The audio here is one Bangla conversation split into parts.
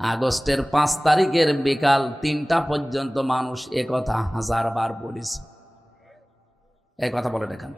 আগস্টের পাঁচ তারিখের বিকাল তিনটা পর্যন্ত মানুষ একথা হাজার বার বলিস এই কথা বলে দেখেন।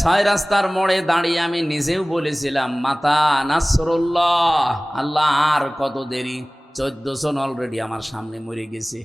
ছয় রাস্তার মোড়ে দাঁড়িয়ে আমি নিজেও বলেছিলাম, মাতা নাসরুল্লাহ, আল্লাহ আর কত দেরি? চোদ্দশো অলরেডি আমার সামনে মরে গেছে।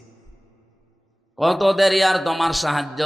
কত দেরি আর তোমার সাহায্য?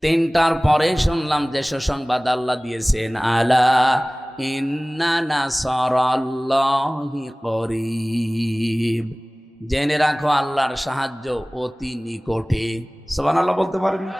তিনটার পরে শুনলাম যে সুসংবাদ আল্লাহ দিয়েছেন, আলা ইন্না নাসরাল্লাহি করিব। জেনে রাখো আল্লাহর সাহায্য অতি নিকটে। সোবান আল্লাহ বলতে পারেন?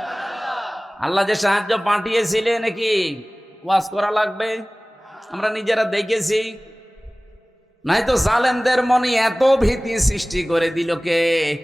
আল্লাহ যে সাহায্য পাঠিয়েছিলে নাকি? ওয়াজ করা লাগবে? আমরা নিজেরা দেখেছি। নাই তো জালেমদের মনে এত ভীতি সৃষ্টি করে দিল কে?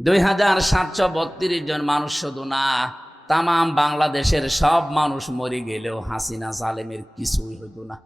দুই হাজার সাতশো বত্রিশ জন মানুষ শুধু না তামাম বাংলাদেশের সব মানুষ মরে গেলেও হাসিনা জালেমের কিছুই হইতো না।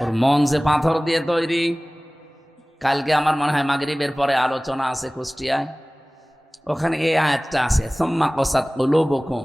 ওর মন যে পাথর দিয়ে তৈরি। কালকে আমার মনে হয় মাগরিবের পরে আলোচনা আছে কুষ্টিয়ায়। ওখানে এই আয়াতটা আছে, সোম্মা কসাত কলোবকুম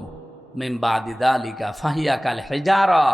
মিম্বাদি দালিকা ফাহিয়া কাল হেজারা।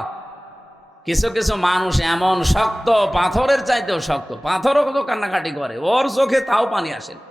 কিছু কিছু মানুষ এমন শক্ত, পাথরের চাইতেও শক্ত, পাথরও কত কান্নাকাটি করে, ওর চোখে তাও পানি আসে না।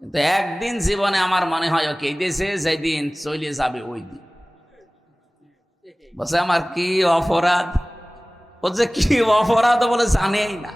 কিন্তু একদিন জীবনে আমার মনে হয় ও কেঁদেছে যেদিন চলে যাবে, ওই দিন। বলছে, আমার কি অপরাধ? বলছে, কি অপরাধ? বলে, জানেই না।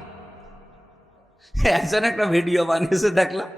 একজন একটা ভিডিও বানিয়েছে, দেখলাম।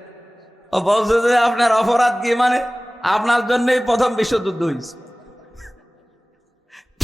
ও বলছে যে, আপনার অপরাধ কি মানে? আপনার জন্যই প্রথম বিশ্বযুদ্ধ হয়েছে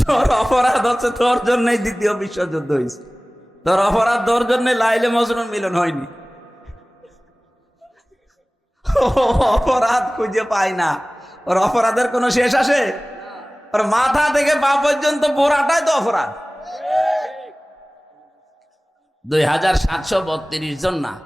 তোর অপরাধ হচ্ছে তোর জন্যই দ্বিতীয় বিশ্বযুদ্ধ হয়েছে তোর অপরাধ তোর জন্যই লাইলে মজনুর মিলন হয়নি। অপরাধ খুঁজে পায় না। ওর অপরাধের কোনো শেষ আসে? ওর মাথা থেকে পা পর্যন্ত পোড়াটাই তো অপরাধ। দুই হাজার সাতশো বত্রিশ জন না।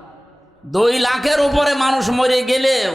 দুই লাখের উপরে মানুষ মরে গেলেও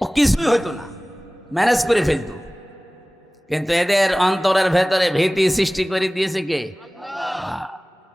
ও কিছুই হইতো না। ম্যানেজ করে ফেলতো। কিন্তু এদের অন্তরের ভেতরে ভীতি সৃষ্টি করে দিয়েছে কে?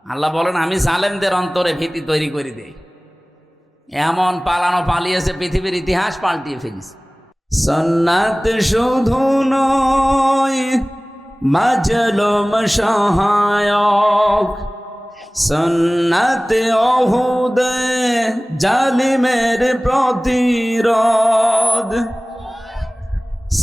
আল্লাহ বলেন আমি জালেমদের অন্তরে ভীতি তৈরি করে দেই। এমন পালানো পালিয়েছে, পৃথিবীর ইতিহাস পাল্টিয়ে ফেলিস সন্ন্যাত শুধু নয়, মাজলম সহায়ক। সন্ন্যাত অহুদে জালিমের প্রতিরোধ।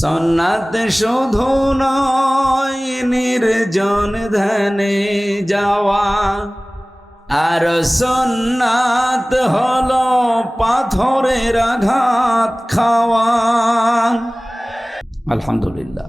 সন্ন্যাত শুধু নয়, নির্জন ধ্যানে যাওয়া। আর সন্ন্যাত হল পাথরের আঘাত খাওয়া। আলহামদুলিল্লাহ।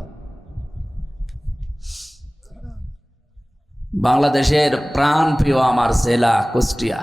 বাংলাদেশের প্রাণ প্রিয় আমার জেলা কুষ্টিয়া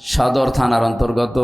সদর থানার অন্তর্গত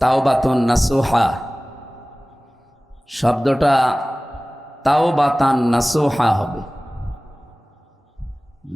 তাওবাতুন নাসুহা। শব্দটা তাওবাতান নাসুহা হবে।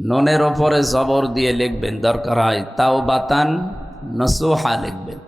ননের ওপরে জবর দিয়ে লিখবেন, দরকার হয় তাও বাতান নসুহা লিখবেন।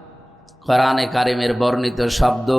কোরআনে কারিমের বর্ণিত শব্দ,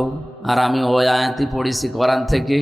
আর আমি ওই আয়াতই পড়েছি কোরআন থেকে,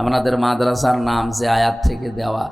আপনাদের মাদ্রাসার নাম যে আয়াত থেকে দেওয়া।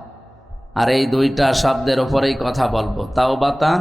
আর এই দুইটা শব্দের ওপরেই কথা বলব তাও বাতান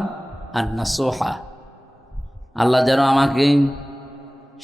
আর নাসোহা। আল্লাহ যেন আমাকে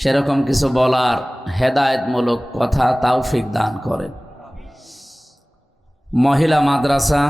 সেরকম কিছু বলার হেদায়তমূলক কথা, তাওফিক দান করেন। মহিলা মাদ্রাসা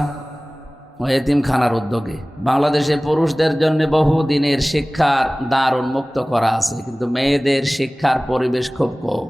এতিমখানার উদ্যোগে। বাংলাদেশে পুরুষদের জন্য বহু দিনের শিক্ষার দ্বার উন্মুক্ত করা আছে, কিন্তু মেয়েদের শিক্ষার পরিবেশ খুব কম।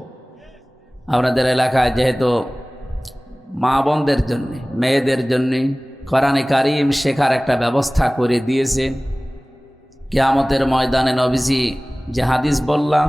আপনাদের এলাকায় যেহেতু মা বোনদের জন্যে, মেয়েদের জন্যে কোরআনে কারিম শেখার একটা ব্যবস্থা করে দিয়েছে। কেয়ামতের ময়দানে নবীজি যে হাদিস বললাম,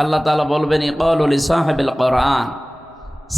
আল্লাহ তালা বলবেন, ইকলি সাহেবেল কোরআন।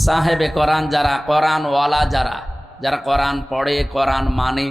সাহেবে কোরআন যারা কোরআন ওয়ালা যারা যারা কোরআন পড়ে, কোরআন মানে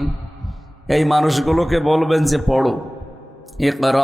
এই মানুষগুলোকে বলবেন যে পড়ো এ কর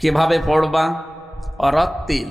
কীভাবে পড়বা? অরত্তিল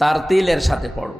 তার তিলের সাথে পড়ো।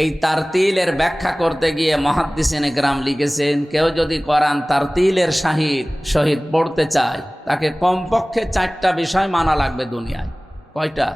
এই তার তিলের ব্যাখ্যা করতে গিয়ে মহাদ্দিসেন গ্রাম লিখেছেন, কেউ যদি কোরআন তার তিলের শাহিদ, শহীদ পড়তে চায়, তাকে কমপক্ষে চারটা বিষয় মানা লাগবে দুনিয়ায়। কয়টা?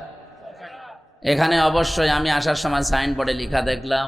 এখানে অবশ্যই আমি আসার সময় সাইনবোর্ডে লিখা দেখলাম।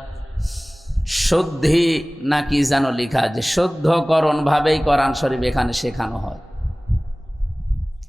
শুদ্ধি নাকি যেন লেখা যে শুদ্ধকরণভাবেই কোরআন শরীফ এখানে শেখানো হয়।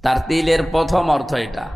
তার তিলের প্রথম অর্থ এটা।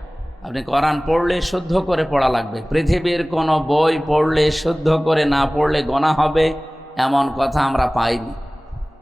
আপনি কোরআন পড়লে শুদ্ধ করে পড়া লাগবে। পৃথিবীর কোনো বই পড়লে শুদ্ধ করে না পড়লে গোনা হবে, এমন কথা আমরা পাইনি।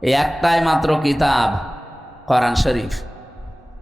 এই একটাই মাত্র কিতাব, কোরআন শরীফ।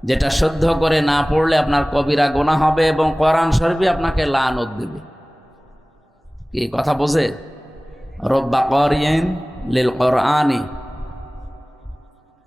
যেটা শুদ্ধ করে না পড়লে আপনার কবিরা গোনা হবে এবং কোরআন শরীফই আপনাকে লানত দেবে। কি কথা বোঝে? রব্বা করিয়েন লিল কোরআনি।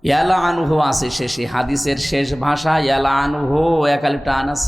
ইয়ালা আনুহু আছে শেষে, হাদিসের শেষ ভাষা ইয়ালা আনুহু একালিপটা আনাস।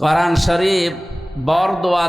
কোরআন শরীফ বর দোয়া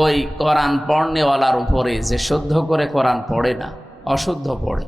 ওই কোরআন পড়নেওয়ালার উপরে, যে শুদ্ধ করে কোরআন পড়ে না, অশুদ্ধ পড়ে।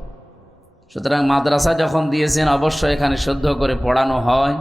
সুতরাং মাদ্রাসা যখন দিয়েছেন, অবশ্যই এখানে শুদ্ধ করে পড়ানো হয়।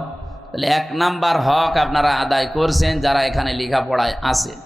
তাহলে এক নাম্বার হক আপনারা আদায় করছেন যারা এখানে লেখাপড়ায় আছেন।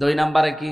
দুই নাম্বারে কি?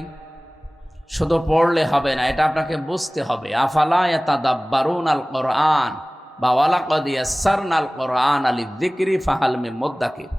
শুধু পড়লে হবে না, এটা আপনাকে বুঝতে হবে। আফালা ইয়াতাদাব্বারুন আল কোরআন বা ওয়ালাকাদ ইয়াসসারনা আল কোরআন আলি যিকরি ফাহাল মিন মুদ্দাকির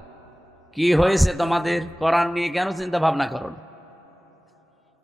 কি হয়েছে তোমাদের? কোরআন নিয়ে কেন চিন্তা ভাবনা করো না?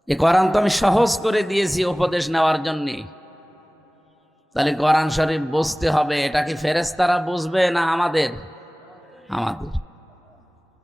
এই কোরআন তো আমি সহজ করে দিয়েছি উপদেশ নেওয়ার জন্যে। তাহলে কোরআন শরীফ বুঝতে হবে, এটা কি ফেরেস্তারা বুঝবে না আমাদের? আমাদের।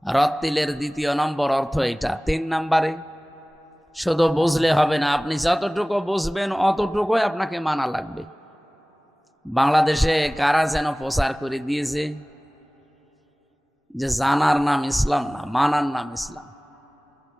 রত্তিলের দ্বিতীয় নম্বর অর্থ এটা। তিন নম্বরে শুধু বুঝলে হবে না, আপনি যতটুকু বুঝবেন অতটুকুই আপনাকে মানা লাগবে। বাংলাদেশে কারা যেন প্রচার করে দিয়েছে? যে জানার নাম ইসলাম না, মানার নাম ইসলাম।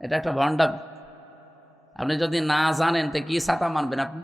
এটা একটা ভণ্ডামি। আপনি যদি না জানেন, তো কি ছাতা মানবেন আপনি?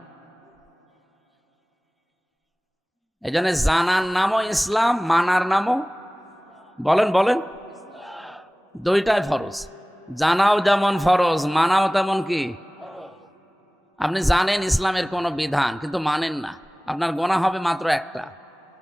এই জন্য জানার নামও ইসলাম, মানার নামও, বলেন বলেন। দুইটাই ফরজ। জানাও যেমন ফরজ, মানাও তেমন কি? আপনি জানেন ইসলামের কোনো বিধান, কিন্তু মানেন না। আপনার গোনা হবে মাত্র একটা।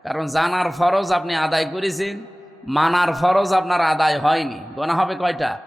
কারণ জানার ফরজ আপনি আদায় করেছেন, মানার ফরজ আপনার আদায় হয়নি। গোনা হবে কয়টা?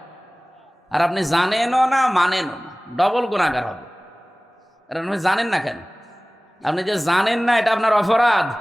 আর আপনি জানেনও না, মানেনও না। ডবল গুণাগার হবে। কারণ আপনি জানেন না কেন? আপনি যে জানেন না, এটা আপনার অপরাধ।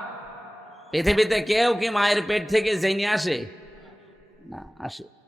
পৃথিবীতে কেউ কি মায়ের পেট থেকে জেনে আসে? না, আসে।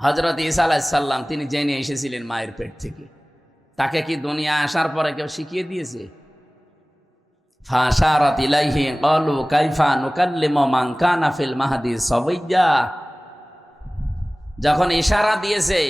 হজরত ইসা আলাহিসাল্লাম তিনি জেনে এসেছিলেন মায়ের পেট থেকে। তাকে কি দুনিয়া আসার পরে কেউ শিখিয়ে দিয়েছে? ফাশারাত ইলাইহি, ক্বালু কাইফা নুকাল্লিমু মান কানা ফিল মাহদি সাবিয়্যা যখন ইশারা দিয়েছে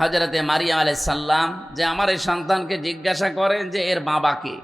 হজরতে মারিয়াম আলাইহিস সালাম যে আমার এই সন্তানকে জিজ্ঞাসা করেন যে এর বাবাকে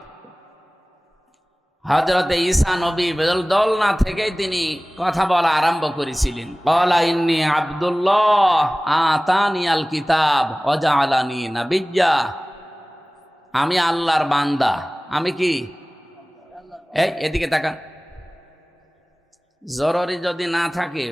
হজরতে ঈসা নবী বেদল দলনা থেকেই তিনি কথা বলা আরম্ভ করেছিলেন। কলা ইন্নি আব্দুল্লাহ আতানি আল কিতাব অজা আলানি নাবিজ্ঞা আমি আল্লাহর বান্দা। আমি কি? এই, এদিকে তাকান জরুরি যদি না থাকে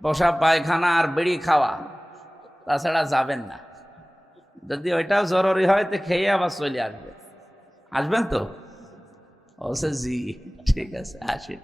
বসা পায়খানা আর বিড়ি খাওয়া, তাছাড়া যাবেন না। যদি ওইটাও জরুরি হয়, তো খেয়ে আবার চলে আসবে। আসবেন তো? বলছে জি, ঠিক আছে আসেন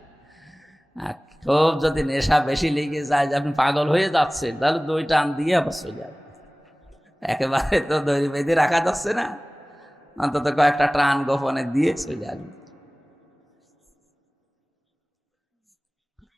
খুব যদি নেশা বেশি লেগে যায় যে আপনি পাগল হয়ে যাচ্ছেন, তাহলে দুই টান দিয়ে আবার চলে যাবে একেবারে তো দড়ি বেঁধে রাখা যাচ্ছে না। অন্তত কয়েকটা টান গোপনে দিয়ে চলে আসবে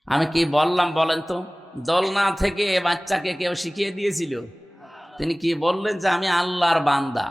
আমি কি বললাম বলেন তো? দোলনা থেকে বাচ্চাকে কেউ শিখিয়ে দিয়েছিল? তিনি কি বললেন যে আমি আল্লাহর বান্দা?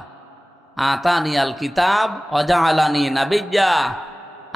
আতানি আল কিতাব অজা আলানি নাবিজ্ঞা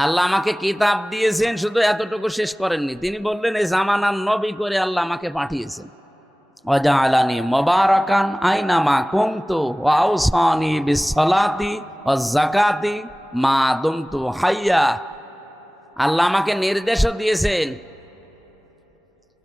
আল্লাহ আমাকে কিতাব দিয়েছেন, শুধু এতটুকু শেষ করেননি। তিনি বললেন, এই জামানার নবী করে আল্লাহ আমাকে পাঠিয়েছেন। অজা আলানি মোবারকান আইনামা কুমতু ওয়াউসানি বিসলাতি ও জাকাতি মা দুমতু হাইয়া। আল্লাহ আমাকে নির্দেশও দিয়েছেন,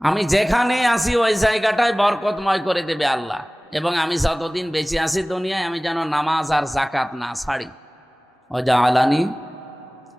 আমি যেখানে আসি ওই জায়গাটায় বরকতময় করে দেবে আল্লাহ। এবং আমি যতদিন বেঁচে আছি দুনিয়ায়, আমি যেন নামাজ আর জাকাত না ছাড়ি। অজা আলানি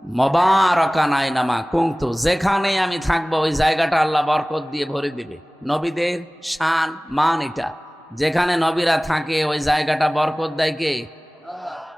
মবারকানায় নামা কুংতু যেখানে আমি থাকব, ওই জায়গাটা আল্লাহ বরকত দিয়ে ভরে দেবে। নবীদের শান, মান এটা। যেখানে নবীরা থাকে, ওই জায়গাটা বরকত দেয় কে?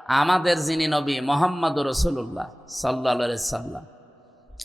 আমাদের যিনি নবী মোহাম্মদ রসুল্লাহ সাল্লা সাল্লাম।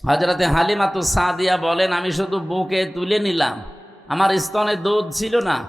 হজরতে হালিমাতু সাদিয়া বলেন, আমি শুধু বুকে তুলে নিলাম। আমার স্তনে দুধ ছিল না।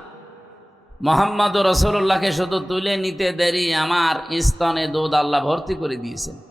মোহাম্মদ রসুল্লাহকে শুধু তুলে নিতে দেরি, আমার স্তনে দুধ আল্লাহ ভর্তি করে দিয়েছেন।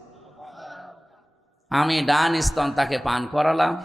আমি ডান স্তন তাকে পান করালাম,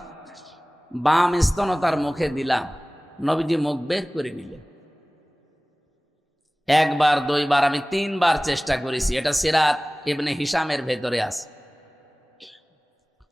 বাম স্তনও তার মুখে দিলাম। নবীজি মুখ বের করে নিলেন। একবার, দুইবার, আমি তিনবার চেষ্টা করেছি। এটা সিরাত ইবনে হিসামের ভেতরে আছে।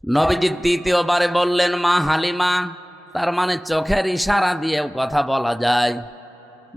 নবীজি তৃতীয়বারে বললেন, মা হালিমা, তার মানে চোখের ইশারা দিয়েও কথা বলা যায়।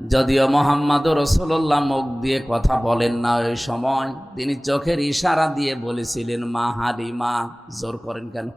যদিও মোহাম্মদ রসুল্লাহ মুখ দিয়ে কথা বলেন না ওই সময়, তিনি চোখের ইশারা দিয়ে বলেছিলেন, মা হালিমা জোর করেন কেন?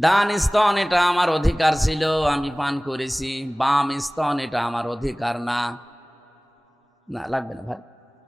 ডান স্তন এটা আমার অধিকার ছিল, আমি পান করেছি। বাম স্তন এটা আমার অধিকার না। না, লাগবে না ভাই,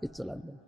কিচ্ছু লাগবে না।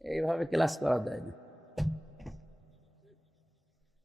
এইভাবে ক্লাস করা যায় না।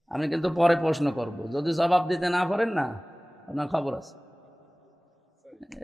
আমি কিন্তু পরে প্রশ্ন করব, যদি জবাব দিতে না পারেন না, আপনার খবর আছে।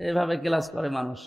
এইভাবে ক্লাস করে মানুষ।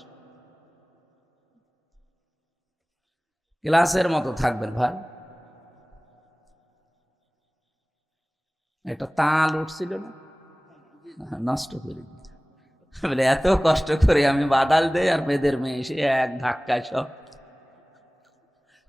ক্লাসের মতো থাকবেন ভাই। একটা তাল উঠছিল না? নষ্ট করে বলে, এত কষ্ট করে আমি বাদাল দেই আর মেয়েদের মেয়ে এসে এক ধাক্কায় সব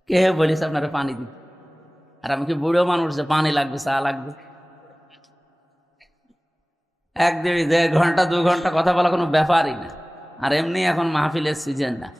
কে বলিস আপনারা পানি দিতে আর আমি কি বুড়ো মানুষ যে পানি লাগবে, চা লাগবে? এক দেড় দেড় ঘণ্টা, দু ঘণ্টা কথা বলা কোনো ব্যাপারই না। আর এমনি এখন মাহফিলের সিজন না।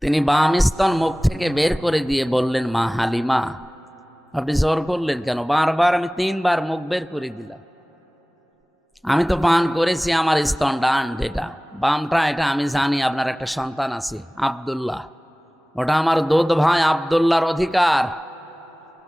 তিনি বাম স্তন মুখ থেকে বের করে দিয়ে বললেন, মা হালিমা, আপনি জোর করলেন কেন? বারবার আমি তিনবার মুখ বের করে দিলাম। আমি তো পান করেছি, আমার স্তন ডান যেটা। বামটা এটা, আমি জানি আপনার একটা সন্তান আছে, আবদুল্লাহ। ওটা আমার দুধ ভাই আবদুল্লাহর অধিকার।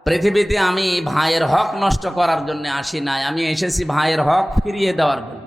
পৃথিবীতে আমি ভাইয়ের হক নষ্ট করার জন্য আসি নাই। আমি এসেছি ভাইয়ের হক ফিরিয়ে দেওয়ার জন্য।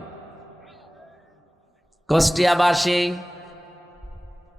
কষ্টিয়াবাসী,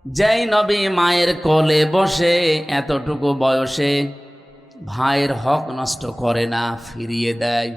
যেই নবী মায়ের কোলে বসে এতটুকু বয়সে ভাইয়ের হক নষ্ট করে না, ফিরিয়ে দেয়,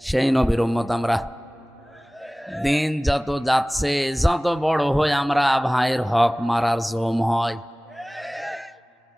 সেই নবীর উম্মত আমরা। দিন যত যাচ্ছে, যত বড় হয়ে আমরা, ভাইয়ের হক মারার জম হয়।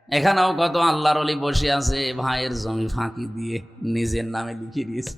এখানেও কত আল্লাহর অলি বসে আছে, ভাইয়ের জমি ফাঁকি দিয়ে নিজের নামে লিখে দিয়েছে।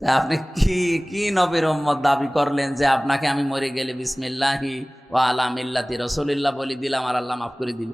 তা আপনি কি কি নবীর দাবি করলেন যে আপনাকে আমি মরে গেলে বিসমিল্লাহি ও আলা মিল্লাতি রসুলিল্লাহ বলি দিলাম আর আল্লাহ মাফ করে দিল?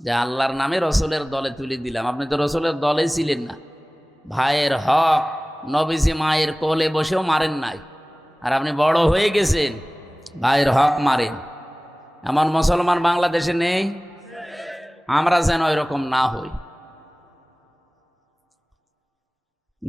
যে আল্লাহর নামে রসুলের দলে তুলে দিলাম। আপনি তো রসুলের দলে ছিলেন না। ভাইয়ের হক নবীজি মায়ের কোলে বসেও মারেন নাই। আর আপনি বড় হয়ে গেছেন, ভাইয়ের হক মারেন। এমন মুসলমান বাংলাদেশে নেই? আমরা যেন এরকম না হই।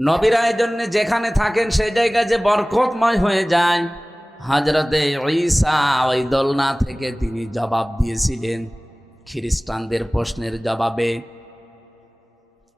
নবীরা জন্য যেখানে থাকেন সেই জায়গায় যে বরকতময় হয়ে যায়। হাজরতে ঈসা ওই দোলনা থেকে তিনি জবাব দিয়েছিলেন খ্রিস্টানদের প্রশ্নের জবাবে।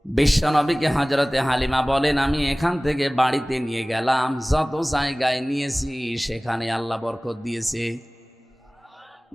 বিশ্বনবীকে হজরতে হালিমা বলেন, আমি এখান থেকে বাড়িতে নিয়ে গেলাম, যত জায়গায় নিয়েছি, সেখানে আল্লাহ বরকত দিয়েছে।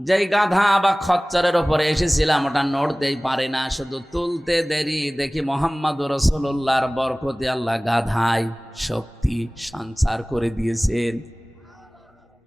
যেই গাধা বা খচ্চরের ওপরে এসেছিলাম, ওটা নড়তেই পারে না। শুধু তুলতে দেরি। দেখি মোহাম্মদ রসুল্লাহর বরকতে আল্লাহ গাধায় শক্তি সঞ্চার করে দিয়েছেন।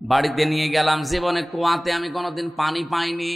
বাড়িতে নিয়ে গেলাম, জীবনে কুয়াতে আমি কোনোদিন পানি পাইনি।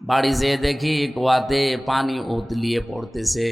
বাড়ি যেয়ে দেখি কুয়াতে পানি উতলিয়ে পড়তেছে।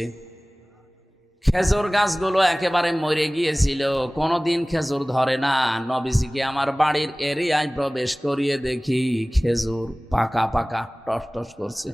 খেজুর গাছগুলো একেবারে মরে গিয়েছিল। কোনোদিন খেজুর ধরে না। নবীজিকে আমার বাড়ির এরিয়ায় প্রবেশ করিয়ে দেখি খেজুর পাকা পাকা টস টস করছে।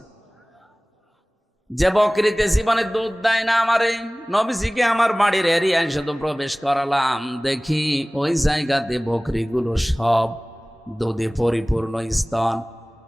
যে বকরিতে জীবনে দুধ দেয় না আমারে, নবীজিকে আমার বাড়ির এরিয়ায় শুধু প্রবেশ করালাম। দেখি ওই জায়গাতে বকরিগুলো সব দুধে পরিপূর্ণ স্তন।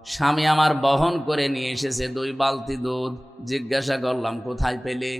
স্বামী আমার বহন করে নিয়ে এসেছে দুই বালতি দুধ। জিজ্ঞাসা করলাম, কোথায় পেলে?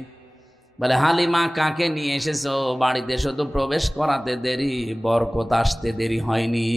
বলে হালিমা কাকে নিয়ে এসেছ? বাড়িতে শুধু প্রবেশ করাতে দেরি, বরকত আসতে দেরি হয়নি।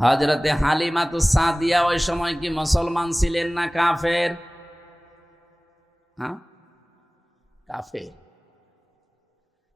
হজরতে হালিমা তো সাদিয়া ওই সময় কি মুসলমান ছিলেন না কাফের? হ্যাঁ? কাফের।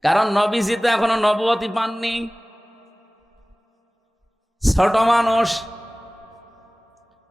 কারণ নবীজি তো এখনও নবতী পাননি। ছোট মানুষ।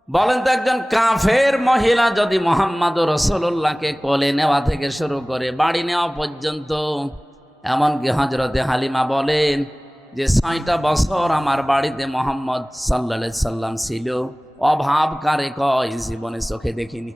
বলেন তো একজন কাফের মহিলা যদি মোহাম্মদ রসুল্লাহকে কোলে নেওয়া থেকে শুরু করে বাড়ি নেওয়া পর্যন্ত, এমনকি হজরতে হালিমা বলেন যে ছয়টা বছর আমার বাড়িতে মোহাম্মদ সাল্লা সাল্লাম ছিল, অভাব কারে কয় জীবনে চোখে দেখিনি।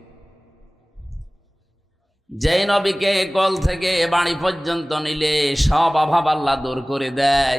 যেই নবীকে কল থেকে বাড়ি পর্যন্ত নিলে সব অভাব আল্লাহ দূর করে দেয়।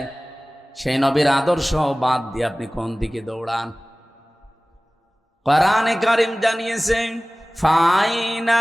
সেই নবীর আদর্শ বাদ দিয়ে আপনি কোন দিকে দৌড়ান? কোরআনে কারিম জানিয়েছেন ফাইনা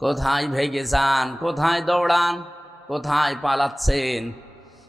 কোথায় ভেগে যান, কোথায় দৌড়ান, কোথায় পালাচ্ছেন?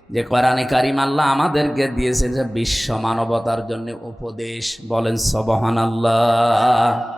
যে কোরআনে কারিম আল্লাহ আমাদেরকে দিয়েছে যে বিশ্ব মানবতার জন্য উপদেশ বলেন সবহান আল্লাহ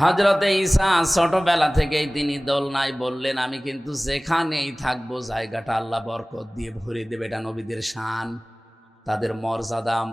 হজরতে ঈসা ছোটবেলা থেকেই তিনি দোলনায় বললেন, আমি কিন্তু যেখানেই থাকব জায়গাটা আল্লাহ বরকত দিয়ে ভরে দেবে, এটা নবীদের শান, তাদের মর্যাদা।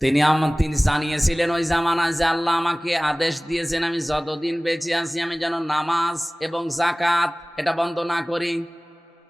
তিনি আম- তিনি জানিয়েছিলেন ওই জামানায় যে আল্লাহ আমাকে আদেশ দিয়েছেন, আমি যতদিন বেঁচে আছি আমি যেন নামাজ এবং জাকাত এটা বন্ধ না করি।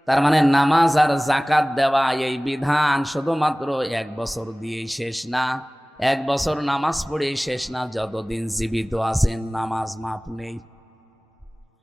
তার মানে নামাজ আর জাকাত দেওয়া এই বিধান শুধুমাত্র এক বছর দিয়েই শেষ না। এক বছর নামাজ পড়ে শেষ না, যতদিন জীবিত আছেন, নামাজ মাপ নেই।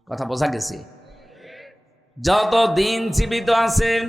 কথা বোঝা গেছে? যতদিন জীবিত আছেন,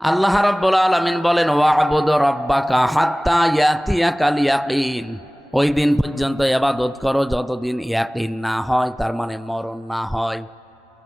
আল্লাহ রাব্বুল আলামিন বলেন, ওয়াবুদ রাব্বাকা হাত্তা ইয়াতিয়াকাল ইয়াকিন ওই দিন পর্যন্ত ইবাদত করো, যতদিন ইয়াকিন না হয়, তার মানে মরণ না হয়।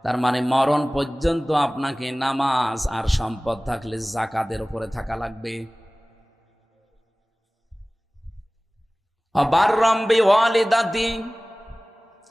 তার মানে মরণ পর্যন্ত আপনাকে নামাজ আর সম্পদ থাকলে জাকাতের উপরে থাকা লাগবে। অবারম্বি ওয়ালিদাতি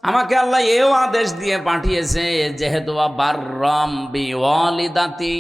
আমাকে আল্লাহ এও আদেশ দিয়ে পাঠিয়েছে, যেহেতু বাররম বি ওয়ালিদাতি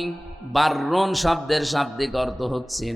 বাররন শব্দের শাব্দিক অর্থ হচ্ছে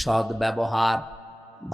সৎ ব্যবহার,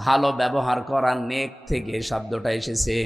ভালো ব্যবহার করা নেক থেকে শব্দটা এসেছে।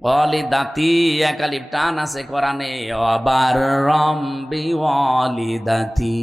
ওয়ালিদাতি একালিপ টান আছে কোরআনে অবাররম বি ওয়ালিদাতি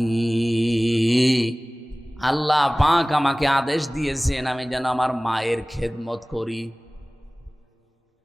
আল্লাহ পাক আমাকে আদেশ দিয়েছেন আমি যেন আমার মায়ের খেদমত করি।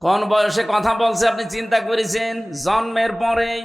কোন বয়সে কথা বলছে আপনি চিন্তা করেছেন? জন্মের পরেই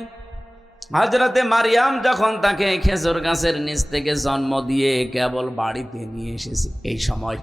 হজরতে মারিয়াম যখন তাকে খেজুর গাছের নিচ থেকে জন্ম দিয়ে কেবল বাড়িতে নিয়ে এসেছে, এই সময়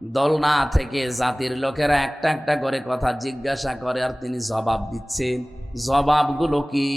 দোলনা থেকে জাতির লোকেরা একটা একটা করে কথা জিজ্ঞাসা করে আর তিনি জবাব দিচ্ছেন। জবাবগুলো কি?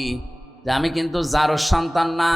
যে আমি কিন্তু যারও সন্তান না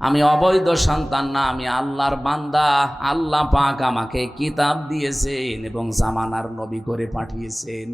আমি অবৈধ সন্তান না, আমি আল্লাহর বান্দা। আল্লাহ পাক আমাকে কিতাব দিয়েছেন এবং জামানার নবী করে পাঠিয়েছেন।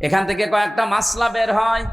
এখান থেকে কয়েকটা মাসলা বের হয়।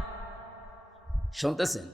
শুনতেছেন?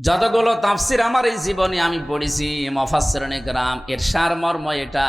যতগুলো তাফসির আমার এই জীবনে আমি পড়েছি মফাসরণে গ্রাম এর সারমর্ম এটা।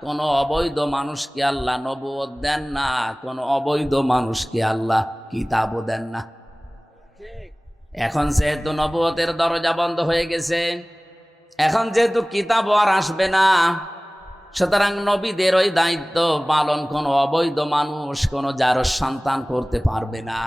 কোনো অবৈধ মানুষকে আল্লাহ নবুয় দেন না, কোনো অবৈধ মানুষকে আল্লাহ কিতাবও দেন না। এখন যেহেতু নবতের দরজা বন্ধ হয়ে গেছে, এখন যেহেতু কিতাব আর আসবে না, সুতরাং নবীদের ওই দায়িত্ব পালন কোনো অবৈধ মানুষ, কোনো যার সন্তান করতে পারবে না।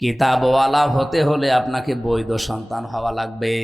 কিতাবওয়ালা হতে হলে আপনাকে বৈধ সন্তান হওয়া লাগবে।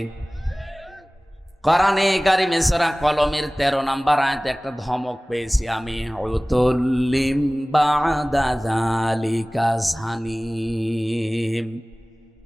কোরআনে কারিমে সূরা কলমের তেরো নাম্বার আয়তে একটা ধমক পেয়েছি আমি। উতুল্লিম বাদা যালিকা জানিম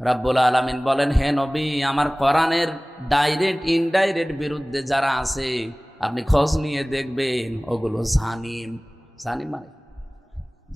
রাব্বুল আলামিন বলেন, হে নবী, আমার কোরআনের ডাইরেক্ট, ইনডাইরেক্ট বিরুদ্ধে যারা আছে, আপনি খোঁজ নিয়ে দেখবেন, ওগুলো জানিম জানিম মানে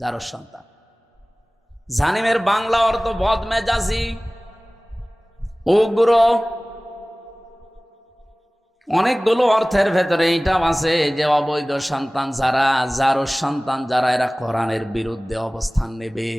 যার সন্তান। জানিমের বাংলা অর্থ বদ বদমেজাজি, উগ্র অনেকগুলো অর্থের ভেতরে এইটাও আছে যে অবৈধ সন্তান যারা, যারও সন্তান যারা, এরা কোরআনের বিরুদ্ধে অবস্থান নেবে।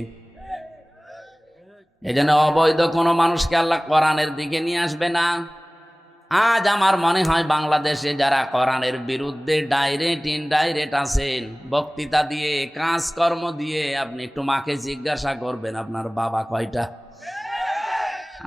এই জন্য অবৈধ কোনো মানুষকে আল্লাহ কোরআনের দিকে নিয়ে আসবে না। আজ আমার মনে হয় বাংলাদেশে যারা কোরআনের বিরুদ্ধে ডাইরেক্ট, ইনডাইরেক্ট আছেন, বক্তৃতা দিয়ে, কাজকর্ম দিয়ে, আপনি একটু মাকে জিজ্ঞাসা করবেন, আপনার বাবা কয়টা?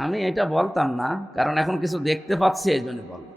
আমি এটা বলতাম না, কারণ এখন কিছু দেখতে পাচ্ছি, এই জন্য বললাম।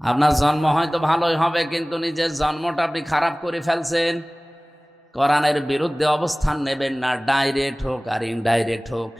আপনার জন্ম হয়তো ভালোই হবে, কিন্তু নিজের জন্মটা আপনি খারাপ করে ফেলছেন। কোরআনের বিরুদ্ধে অবস্থান নেবেন না, ডাইরেক্ট হোক আর ইনডাইরেক্ট হোক।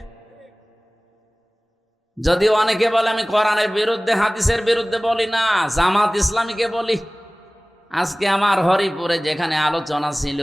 যদিও অনেকে বলে, আমি কোরআনের বিরুদ্ধে, হাদিসের বিরুদ্ধে বলি না, জামাত ইসলামীকে বলি। আজকে আমার হরিপুরে যেখানে আলোচনা ছিল,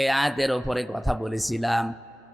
এই আয়াতের ওপরে কথা বলেছিলাম,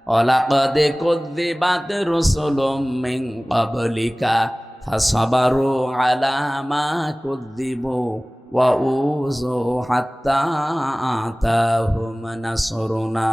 অলাকদে কদ্দিবাত রসুলুম মিন ক্বাবলিকা ফাসাবারু আলা মা কুদ্দিবু ওয়া উযু হাত্তা আতাহুম নাসরুনা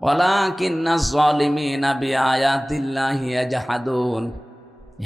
ওয়ালাকিন্না যালিমিনা বিআয়াতিল্লাহি ইয়াজহাদুন।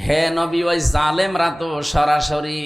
হে নবী, ওই জালেমরা তো সরাসরি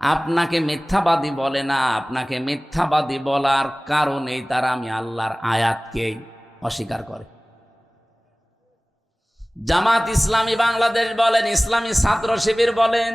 আপনাকে মিথ্যাবাদী বলে না, আপনাকে মিথ্যাবাদী বলার কারণেই তারা আমি আল্লাহর আয়াতকে অস্বীকার করে। জামাত ইসলামী বাংলাদেশ বলেন, ইসলামী ছাত্র শিবির বলেন,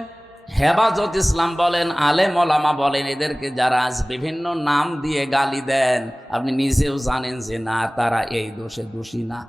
হেফাজত ইসলাম বলেন, আলেম ওলামা বলেন, এদেরকে যারা আজ বিভিন্ন নাম দিয়ে গালি দেন, আপনি নিজেও জানেন যে না, তারা এই দোষে দোষী না।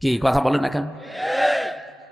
কি, কথা বলেন এখন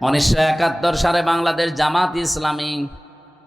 উনিশশো একাত্তর সালে বাংলাদেশ জামাত ইসলামী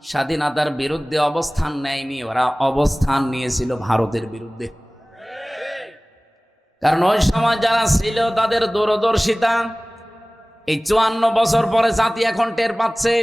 স্বাধীনতার বিরুদ্ধে অবস্থান নেয়নি, ওরা অবস্থান নিয়েছিল ভারতের বিরুদ্ধে। কারণ ওই সময় যারা ছিল, তাদের দূরদর্শিতা, এই চুয়ান্ন বছর পরে জাতি এখন টের পাচ্ছে।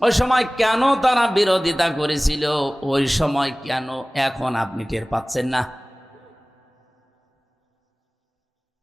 ওই সময় কেন তারা বিরোধিতা করেছিল? ওই সময় কেন এখন আপনি টের পাচ্ছেন না?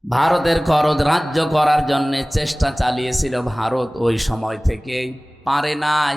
ভারতের খরচ রাজ্য করার জন্য চেষ্টা চালিয়েছিল ভারত ওই সময় থেকে পারে নাই।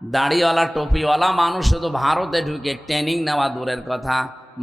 দাড়িওয়ালা, টুপিওয়ালা মানুষ শুধু ভারতে ঢুকে ট্রেনিং নেওয়া দূরের কথা।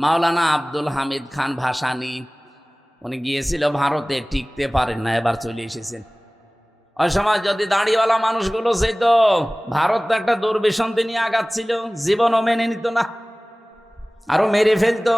মাওলানা আব্দুল হামিদ খান ভাসানি, উনি গিয়েছিল ভারতে, টিকতে পারেন না, এবার চলে এসেছেন। ওই সময় যদি দাড়িওয়ালা মানুষগুলো সেই তো ভারত তো একটা দুর্বিসন্ধি নিয়ে আগাচ্ছিল জীবনও মেনে নিত না, আরও মেরে ফেলতো।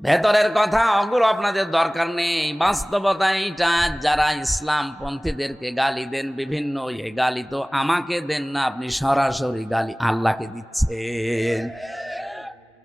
ভেতরের কথা অগুলো আপনাদের দরকার নেই, বাস্তবতা এইটা, যারা ইসলাম পন্থীদেরকে গালি দেন, বিভিন্ন, এ গালি তো আমাকে দেন না, আপনি সরাসরি গালি আল্লাহকে দিচ্ছেন।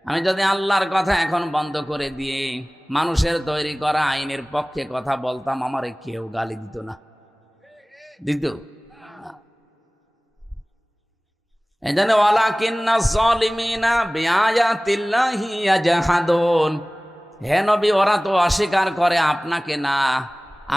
আমি যদি আল্লাহর কথা এখন বন্ধ করে দিয়ে মানুষের তৈরি করা আইনের পক্ষে কথা বলতাম, আমারে কেউ গালি দিত না। দিত? এই জন্য ওয়ালাকিন্না জলিমিনা বিআয়াতিল্লাহি ইয়াজহাদুন। হে নবী, ওরা তো অস্বীকার করে, আপনাকে না।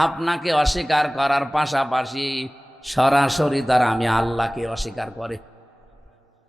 আপনাকে অস্বীকার করার পাশাপাশি সরাসরি তারা আমি আল্লাহকে অস্বীকার করে।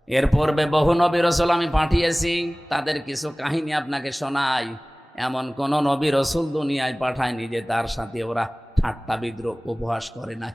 এর পূর্বে বহু নবী রসুল আমি পাঠিয়েছি, তাদের কিছু কাহিনী আপনাকে শোনাই। এমন কোন নবী রসুল দুনিয়ায় পাঠায়নি যে তার সাথে ওরা ঠাট্টা বিদ্রোহ উপহাস করে নাই।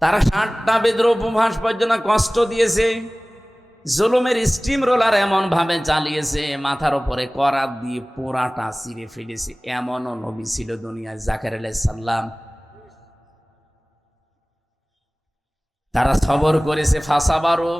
তারা ঠাট্টা বিদ্রোহ উপহাস পর্যন্ত কষ্ট দিয়েছে, জুলুমের স্টিম রোলার এমন ভাবে চালিয়েছে, মাথার উপরে করাত দিয়ে পোড়াটা চিরে ফেলেছে। এমনও নবী ছিল দুনিয়ায়, জাকের সাল্লাম তারা সবর করেছে, ফাঁসাবারও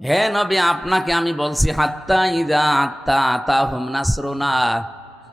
হে নবী, আপনাকে আমি বলছি, হাত্তা ইদা আত্মা আতা হুম নাসরুনা।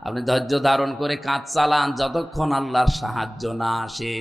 আপনি ধৈর্য ধারণ করে কাজ চালান, যতক্ষণ আল্লাহর সাহায্য না আসে।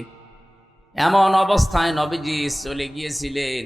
এমন অবস্থায় নবীজি চলে গিয়েছিলেন,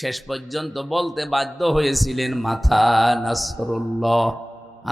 শেষ পর্যন্ত বলতে বাধ্য হয়েছিলেন, মাথা নাসরুল্লাহ,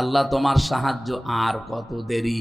আল্লাহ তোমার সাহায্য আর কত দেরি?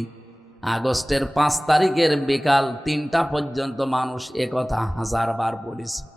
আগস্টের পাঁচ তারিখের বিকাল তিনটা পর্যন্ত মানুষ একথা হাজার বার বলেছে।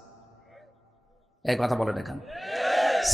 এই কথা বলে দেখেন।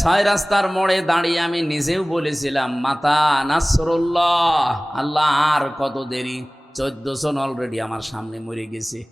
ছয় রাস্তার মোড়ে দাঁড়িয়ে আমি নিজেও বলেছিলাম, মাতা নাসরুল্লাহ, আল্লাহ আর কত দেরি? চোদ্দশো অলরেডি আমার সামনে মরে গেছে।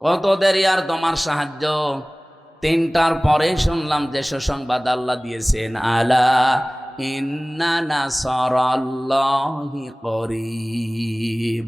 কত দেরি আর তোমার সাহায্য? তিনটার পরে শুনলাম যে সুসংবাদ আল্লাহ দিয়েছেন, আলা করিব।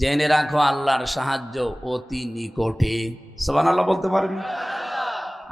জেনে রাখো আল্লাহর সাহায্য অতি নিকটে। সুবহানাল্লাহ বলতে পারেন?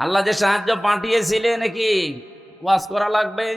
আল্লাহ যে সাহায্য পাঠিয়েছিলে নাকি ওয়াজ করা লাগবে?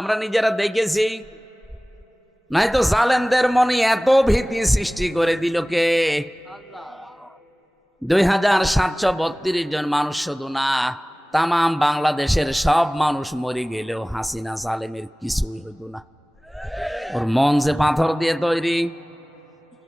আমরা নিজেরা দেখেছি। নাই তো জালেমদের মনে এত ভীতি সৃষ্টি করে দিল কে? দুই হাজার সাতশো বত্রিশ জন মানুষ শুধু না, তামাম বাংলাদেশের সব মানুষ মরে গেলেও হাসিনা জালেমের কিছুই হইতো না। ওর মন যে পাথর দিয়ে তৈরি।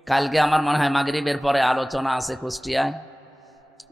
কালকে আমার মনে হয় মাগরিবের পরে আলোচনা আছে কুষ্টিয়ায়।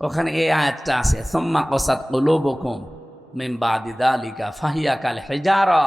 ওখানে এই আয়াতটা আছে, সোম্মা কসাত ওলোবকুম মিম্বাদি দালিকা ফাহিয়া কাল হেজারা।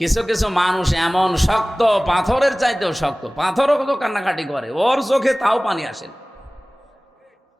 কিছু কিছু মানুষ এমন শক্ত, পাথরের চাইতেও শক্ত, পাথরও কত কান্নাকাটি করে, ওর চোখে তাও পানি আসে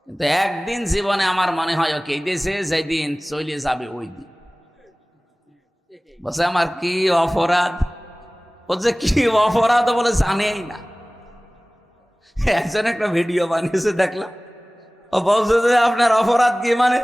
কিন্তু একদিন জীবনে আমার মনে হয়, ও কেঁদেছে যেদিন চলে যাবে ওই দিন। বলছে, আমার কি অপরাধ? বলছে, কি অপরাধ? বলে, জানেই না। একজন একটা ভিডিও বানিয়েছে, দেখলাম। ও বলছে যে আপনার অপরাধ কি মানে?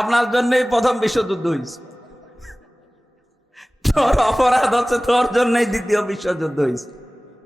আপনার জন্যই প্রথম বিশ্বযুদ্ধ হয়েছে তোর অপরাধ হচ্ছে তোর জন্যই দ্বিতীয় বিশ্বযুদ্ধ হয়েছে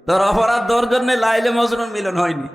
তোর অপরাধ তোর জন্য লাইলে মজনুর মিলন হয়নি।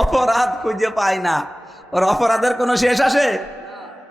অপরাধ খুঁজে পায় না। ওর অপরাধের কোনো শেষ আসে?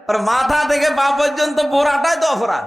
ওর মাথা থেকে পা পর্যন্ত পোড়াটাই তো অপরাধ।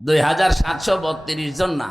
দুই হাজার সাতশো বত্রিশ জন না?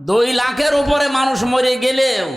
দুই লাখের উপরে মানুষ মরে গেলেও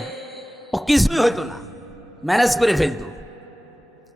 ও কিছুই হইতো না। ম্যানেজ করে ফেলতো।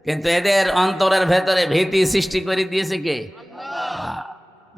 কিন্তু এদের অন্তরের ভেতরে ভীতি সৃষ্টি করে দিয়েছে কে?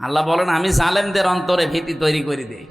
আল্লাহ। বলেন, আমি সালেমদের অন্তরে ভীতি তৈরি করে দেই।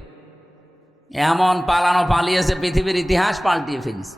এমন পালানো পালিয়েছে, পৃথিবীর ইতিহাস পাল্টিয়ে ফেলিস